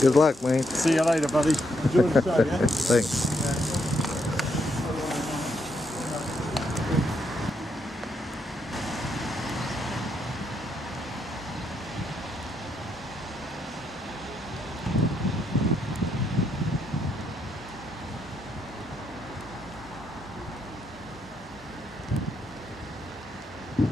Good luck, mate. See you later, buddy. Enjoy the show, yeah? Thanks.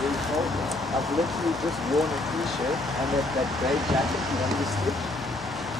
I've literally just worn a t-shirt and that, that grey jacket, you know, the stitch.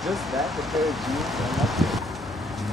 Just that, a pair of jeans and that's it.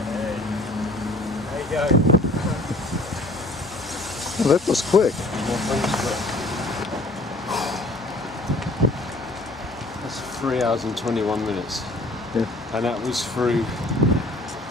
Hey. There you go. That was quick. That's three hours and 21 minutes. Yeah. And that was through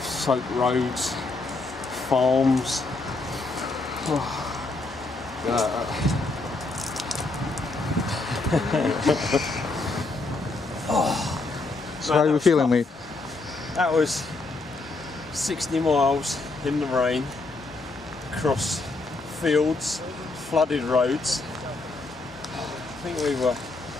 soaked roads, farms. Oh. Uh, So how are you feeling, mate? that was 60 miles in the rain, across fields, flooded roads. I think we were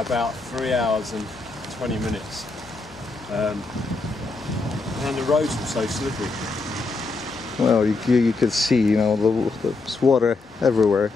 about three hours and 20 minutes. Um, and the roads were so slippery. Well, you, you, could see, you know, the, there's water everywhere.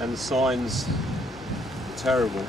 and the signs terrible.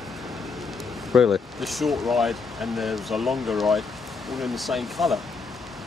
Really. The short ride and there was a longer ride, all in the same colour.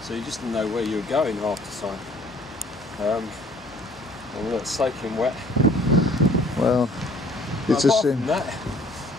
So you just didn't know where you were going half the time. Um, and look, soaking wet. Well, it's just from that,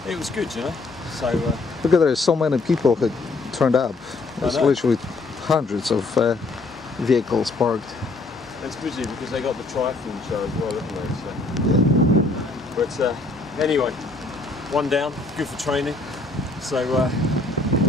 it was good, you know. So uh, look at there's so many people who turned up. There's literally hundreds of uh, vehicles parked. it's busy because they got the triathlon show as well, haven't they? So, but uh, anyway, one down, good for training. So uh,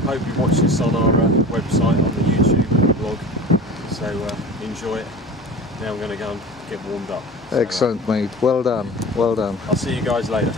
hope you watch this on our uh, website, on the YouTube blog. So uh, enjoy it. Now I'm going to go and get warmed up. So, uh, Excellent, mate. Well done. Well done. I'll see you guys later.